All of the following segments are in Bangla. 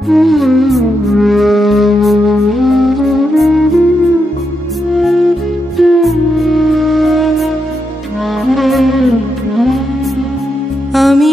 আমি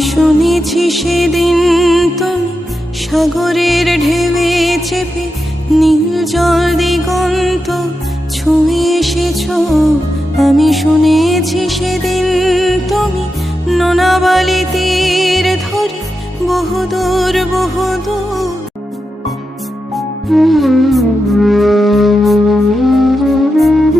শুনেছি সেদিন তুমি সাগরের ঢেউে চেপে নীল জল দিগন্ত ছুঁয়ে এসেছ। আমি শুনেছি সেদিন বহুদূর বহুদূর।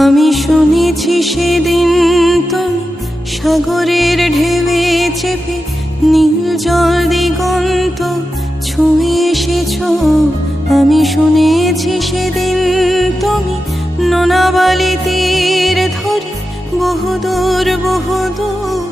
আমি শুনেছি সেদিন তুমি সাগরের ঢেউে চেপে নীল জল দিগন্ত ছুঁয়ে এসেছ। আমি শুনেছি সেদিন বহুদূর বহুদূর